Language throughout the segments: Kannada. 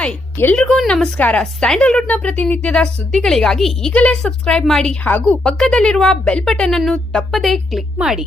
ಹಾಯ್, ಎಲ್ರಿಗೂ ನಮಸ್ಕಾರ. ಸ್ಯಾಂಡಲ್ವುಡ್ನ ಪ್ರತಿನಿತ್ಯದ ಸುದ್ದಿಗಳಿಗಾಗಿ ಈಗಲೇ ಸಬ್ಸ್ಕ್ರೈಬ್ ಮಾಡಿ ಹಾಗೂ ಪಕ್ಕದಲ್ಲಿರುವ ಬೆಲ್ ಬಟನ್ ಅನ್ನು ತಪ್ಪದೇ ಕ್ಲಿಕ್ ಮಾಡಿ.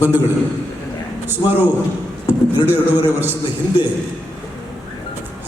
ಬಂಧುಗಳು, ಸುಮಾರು ಎರಡು ಎರಡೂವರೆ ವರ್ಷದ ಹಿಂದೆ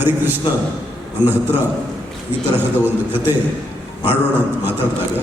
ಹರಿಕೃಷ್ಣ ನನ್ನ ಹತ್ರ ಈ ತರಹದ ಒಂದು ಕತೆ ಮಾಡೋಣ ಅಂತ ಮಾತಾಡಿದಾಗ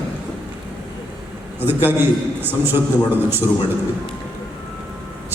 ಅದಕ್ಕಾಗಿ ಸಂಶೋಧನೆ ಮಾಡೋದಕ್ಕೆ ಶುರು ಮಾಡಿದ್ವಿ.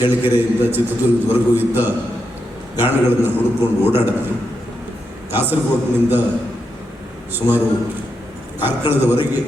ಚಳ್ಳಕೆರೆಯಿಂದ ಚಿತ್ರದುರ್ಗದವರೆಗೂ ಇದ್ದ ಗಾಣಗಳನ್ನು ಹುಡುಕೊಂಡು ಓಡಾಡಿದ್ವಿ. ಕಾಸರಗೋಡಿನಿಂದ ಸುಮಾರು ಕಾರ್ಕಳದವರೆಗೆ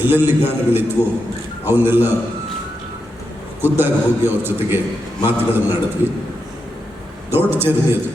ಎಲ್ಲೆಲ್ಲಿ ಗಾಣಗಳಿದ್ವೋ ಅವನ್ನೆಲ್ಲ ಖುದ್ದಾಗಿ ಹೋಗಿ ಅವ್ರ ಜೊತೆಗೆ ಮಾತುಗಳನ್ನು ಆಡಿದ್ವಿ. ದೊಡ್ಡ ಜರ್ನಿ ಅದು.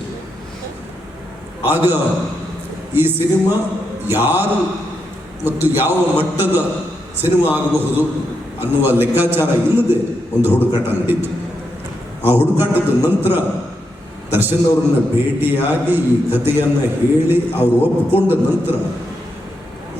ಆಗ ಈ ಸಿನಿಮಾ ಯಾರು ಮತ್ತು ಯಾವ ಮಟ್ಟದ ಸಿನಿಮಾ ಆಗಬಹುದು ಅನ್ನುವ ಲೆಕ್ಕಾಚಾರ ಇಲ್ಲದೆ ಒಂದು ಹುಡುಕಾಟ ನಡೀತು. ಆ ಹುಡುಕಾಟದ ನಂತರ ದರ್ಶನ್ ಅವರನ್ನ ಭೇಟಿಯಾಗಿ ಈ ಕಥೆಯನ್ನು ಹೇಳಿ ಅವರು ಒಪ್ಪಿಕೊಂಡ ನಂತರ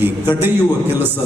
ಈ ಕಟೆಯುವ ಕೆಲಸ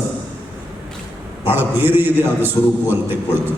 ಬಹಳ ಇದೆ ಆದ ಸ್ವರೂಪವನ್ನು ತೆಕ್ಕೊಳ್ತು.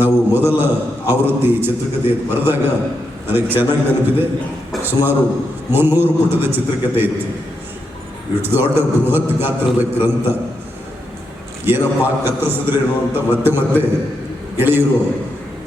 ನಾವು ಮೊದಲ ಆವೃತ್ತಿ ಚಿತ್ರಕಥೆ ಬರೆದಾಗ ನನಗೆ ಚೆನ್ನಾಗಿ ನೆನಪಿದೆ. ಸುಮಾರು ಮುನ್ನೂರು ಪುಟದ ಚಿತ್ರಕಥೆ ಇತ್ತು. ಇಷ್ಟು ದೊಡ್ಡ ಬೃಹತ್ ಗಾತ್ರದ ಗ್ರಂಥ. ಏನಪ್ಪ ಕತ್ತರಿಸಿದ್ರೇನು ಅಂತ ಮತ್ತೆ ಮತ್ತೆ ಗೆಳೆಯರು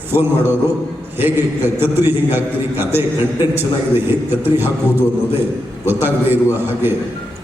ಫೋನ್ ಮಾಡೋರು. ಹೇಗೆ ಕತ್ರಿ ಹಿಂಗೆ ಹಾಕ್ತೀರಿ ಕತೆ ಕಂಟೆಂಟ್ ಚೆನ್ನಾಗಿದೆ, ಹೇಗೆ ಕತ್ರಿ ಹಾಕುವುದು ಅನ್ನೋದೇ ಗೊತ್ತಾಗದೇ ಇರುವ ಹಾಗೆ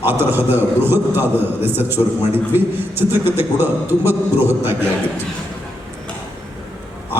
ಆ ತರಹದ ಬೃಹತ್ತಾದ ರಿಸರ್ಚ್ ವರ್ಕ್ ಮಾಡಿದ್ವಿ. ಚಿತ್ರಕಥೆ ಕೂಡ ತುಂಬ ಬೃಹತ್ತಾಗಿ ಆಗಿತ್ತು.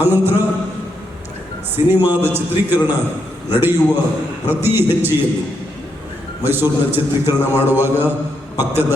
ಆನಂತರ ಸಿನಿಮಾದ ಚಿತ್ರೀಕರಣ ನಡೆಯುವ ಪ್ರತಿ ಹೆಜ್ಜೆಯಲ್ಲಿ ಮೈಸೂರಿನ ಚಿತ್ರೀಕರಣ ಮಾಡುವಾಗ ಪಕ್ಕದ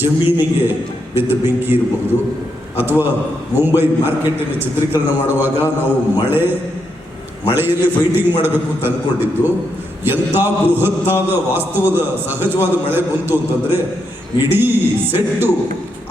ಜಮೀನಿಗೆ ಬಿದ್ದ ಬೆಂಕಿ ಇರಬಹುದು. ಅಥವಾ ಮುಂಬೈ ಮಾರ್ಕೆಟಿನ ಚಿತ್ರೀಕರಣ ಮಾಡುವಾಗ ನಾವು ಮಳೆ, ಮಳೆಯಲ್ಲಿ ಫೈಟಿಂಗ್ ಮಾಡಬೇಕು ಅಂತ ಅಂದ್ಕೊಂಡಿದ್ದು ಎಂಥ ಬೃಹತ್ತಾದ ವಾಸ್ತವದ ಸಹಜವಾದ ಮಳೆ ಬಂತು ಅಂತಂದ್ರೆ ಇಡೀ ಸೆಟ್ಟು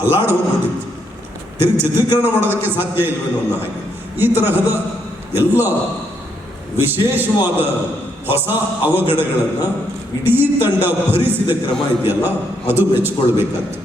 ಅಲ್ಲಾಡ್ ಹೋಗ್ಬಿಟ್ಟಿತ್ತು. ತಿರುಗಿ ಚಿತ್ರೀಕರಣ ಮಾಡೋದಕ್ಕೆ ಸಾಧ್ಯ ಇಲ್ವೇನೋ ಅನ್ನೋ ಹಾಗೆ. ಈ ತರಹದ ಎಲ್ಲ ವಿಶೇಷವಾದ ಹೊಸ ಅವಘಡಗಳನ್ನು ಇಡೀ ತಂಡ ಭರಿಸಿದ ಕ್ರಮ ಇದೆಯಲ್ಲ, ಅದು ಮೆಚ್ಚಿಕೊಳ್ಬೇಕಾದ್ದು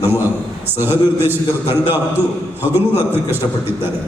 ನಮ್ಮ ಸಹ ನಿರ್ದೇಶಕರ ತಂಡ ಅಂತೂ ಹಗಲು ರಾತ್ರಿ ಕಷ್ಟಪಟ್ಟಿದ್ದಾರೆ.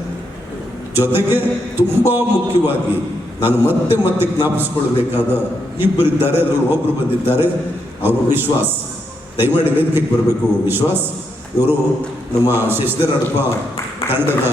ಜೊತೆಗೆ ತುಂಬಾ ಮುಖ್ಯವಾಗಿ ನಾನು ಮತ್ತೆ ಮತ್ತೆ ಜ್ಞಾಪಿಸಿಕೊಳ್ಳಬೇಕಾದ ಇಬ್ಬರಿದ್ದಾರೆ, ಅದರಲ್ಲಿ ಒಬ್ಬರು ಬಂದಿದ್ದಾರೆ. ಅವರು ವಿಶ್ವಾಸ್. ದಯಮಾಡಿ ವೇದಿಕೆಗೆ ಬರಬೇಕು, ವಿಶ್ವಾಸ್. ಇವರು ನಮ್ಮ ಶಶಿಧರ್ ಅಡಪ ತಂಡದ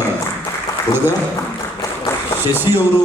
ಹುಡುಗ. ಶಶಿ ಅವರು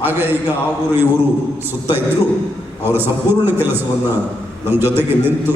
ಆಗ ಈಗ ಊರು ಇವರು ಸುತ್ತ ಇದ್ರು. ಅವರ ಸಂಪೂರ್ಣ ಕೆಲಸವನ್ನ ನಮ್ಮ ಜೊತೆಗೆ ನಿಂತು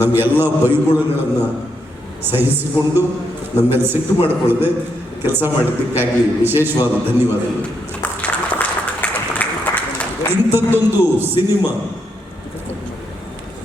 ನಮ್ಮ ಎಲ್ಲ ಬೈಗುಳಗಳನ್ನು ಸಹಿಸಿಕೊಂಡು ನಮ್ಮ ಮೇಲೆ ಸಿಟ್ಟು ಮಾಡಿಕೊಳ್ಳದೆ ಕೆಲಸ ಮಾಡಿದ್ದಕ್ಕಾಗಿ ವಿಶೇಷವಾದ ಧನ್ಯವಾದಗಳು. ಇಂಥದ್ದೊಂದು ಸಿನಿಮಾ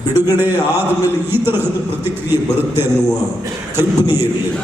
ಬಿಡುಗಡೆ ಆದ ಮೇಲೆ ಈ ತರಹದ ಪ್ರತಿಕ್ರಿಯೆ ಬರುತ್ತೆ ಅನ್ನುವ ಕಲ್ಪನೆ ಇರಲಿಲ್ಲ.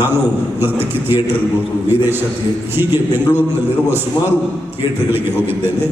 ನಾನು ನರ್ತಕಿ ಥಿಯೇಟರ್ ಇರ್ಬೋದು, ವೀರೇಶ ಥಿಯೇಟರ್, ಹೀಗೆ ಬೆಂಗಳೂರಿನಲ್ಲಿರುವ ಸುಮಾರು ಥಿಯೇಟರ್ಗಳಿಗೆ ಹೋಗಿದ್ದೇನೆ.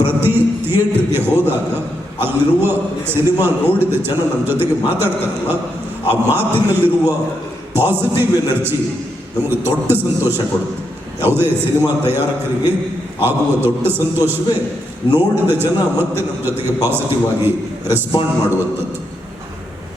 ಪ್ರತಿ ಥಿಯೇಟರ್ಗೆ ಹೋದಾಗ ಅಲ್ಲಿರುವ ಸಿನಿಮಾ ನೋಡಿದ ಜನ ನಮ್ಮ ಜೊತೆಗೆ ಮಾತಾಡ್ತಾರಲ್ಲ, ಆ ಮಾತಿನಲ್ಲಿರುವ ಪಾಸಿಟಿವ್ ಎನರ್ಜಿ ನಮಗೆ ದೊಡ್ಡ ಸಂತೋಷ ಕೊಡುತ್ತೆ. ಯಾವುದೇ ಸಿನಿಮಾ ತಯಾರಕರಿಗೆ ಆಗುವ ದೊಡ್ಡ ಸಂತೋಷವೇ ನೋಡಿದ ಜನ ಮತ್ತೆ ನಮ್ಮ ಜೊತೆಗೆ ಪಾಸಿಟಿವ್ ಆಗಿ ರೆಸ್ಪಾಂಡ್ ಮಾಡುವಂಥದ್ದು.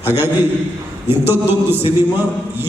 ಹಾಗಾಗಿ ಇಂಥದ್ದೊಂದು ಸಿನಿಮಾ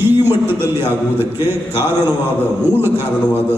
ಈ ಮಟ್ಟದಲ್ಲಿ ಆಗುವುದಕ್ಕೆ ಕಾರಣವಾದ, ಮೂಲ ಕಾರಣವಾದ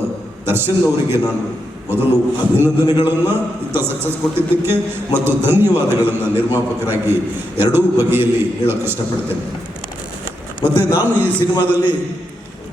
ದರ್ಶನ್ ಅವರಿಗೆ ನಾನು ಮೊದಲು ಅಭಿನಂದನೆಗಳನ್ನು ಇಂಥ ಸಕ್ಸಸ್ ಕೊಟ್ಟಿದ್ದಕ್ಕೆ ಮತ್ತು ಧನ್ಯವಾದಗಳನ್ನು ನಿರ್ಮಾಪಕರಾಗಿ ಎರಡೂ ಬಗೆಯಲ್ಲಿ ಹೇಳೋಕೆ ಇಷ್ಟಪಡ್ತೇನೆ. ಮತ್ತು ನಾನು ಈ ಸಿನಿಮಾದಲ್ಲಿ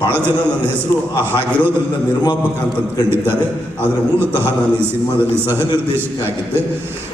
ಭಾಳ ಜನ ನನ್ನ ಹೆಸರು ಹಾಗಿರೋದ್ರಿಂದ ನಿರ್ಮಾಪಕ ಅಂತ ಅಂದ್ಕೊಂಡಿದ್ದಾರೆ. ಆದರೆ ಮೂಲತಃ ನಾನು ಈ ಸಿನಿಮಾದಲ್ಲಿ ಸಹ ನಿರ್ದೇಶಕ ಆಗಿದ್ದೆ.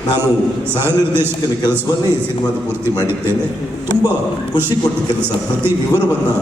ನಾನು ಸಹ ನಿರ್ದೇಶಕನ ಕೆಲಸವನ್ನೇ ಈ ಸಿನಿಮಾದ ಪೂರ್ತಿ ಮಾಡಿದ್ದೇನೆ. ತುಂಬ ಖುಷಿ ಕೊಟ್ಟ ಕೆಲಸ. ಪ್ರತಿ ವಿವರವನ್ನು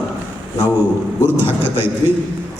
ನಾವು ಗುರುತು ಹಾಕ್ತಾ ಇದ್ವಿ.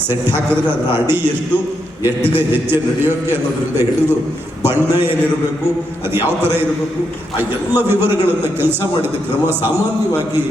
ಸೆಟ್ ಹಾಕಿದ್ರೆ ಅದರ ಅಡಿ ಎಷ್ಟು ಎಷ್ಟಿದೆ ಹೆಜ್ಜೆ ನಡೆಯೋಕೆ ಅನ್ನೋದ್ರಿಂದ ಹಿಡಿದು ಬಣ್ಣ ಏನಿರಬೇಕು, ಅದು ಯಾವ ಥರ ಇರಬೇಕು, ಆ ಎಲ್ಲ ವಿವರಗಳನ್ನು ಕೆಲಸ ಮಾಡಿದ ಕ್ರಮ ಸಾಮಾನ್ಯವಾಗಿ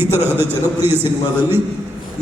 ಈ ತರಹದ ಜನಪ್ರಿಯ ಸಿನಿಮಾದಲ್ಲಿ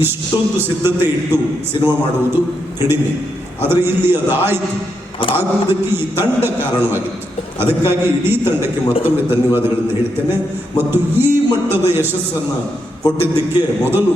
ಇಷ್ಟೊಂದು ಸಿದ್ಧತೆ ಇಟ್ಟು ಸಿನಿಮಾ ಮಾಡುವುದು ಕಡಿಮೆ. ಆದರೆ ಇಲ್ಲಿ ಅದಾಯಿತು. ಅದಾಗುವುದಕ್ಕೆ ಈ ತಂಡ ಕಾರಣವಾಗಿತ್ತು. ಅದಕ್ಕಾಗಿ ಇಡೀ ತಂಡಕ್ಕೆ ಮತ್ತೊಮ್ಮೆ ಧನ್ಯವಾದಗಳನ್ನು ಹೇಳ್ತೇನೆ. ಮತ್ತು ಈ ಮಟ್ಟದ ಯಶಸ್ಸನ್ನ ಕೊಟ್ಟಿದ್ದಕ್ಕೆ ಮೊದಲು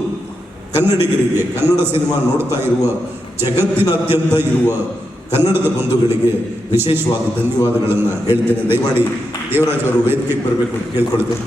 ಕನ್ನಡಿಗರಿಗೆ, ಕನ್ನಡ ಸಿನಿಮಾ ನೋಡ್ತಾ ಇರುವ ಜಗತ್ತಿನಾದ್ಯಂತ ಇರುವ ಕನ್ನಡದ ಬಂಧುಗಳಿಗೆ ವಿಶೇಷವಾದ ಧನ್ಯವಾದಗಳನ್ನು ಹೇಳ್ತೇನೆ. ದಯಮಾಡಿ ದೇವರಾಜ್ ಅವರು ವೇದಿಕೆಗೆ ಬರಬೇಕು ಅಂತ ಕೇಳ್ಕೊಳ್ತೇನೆ.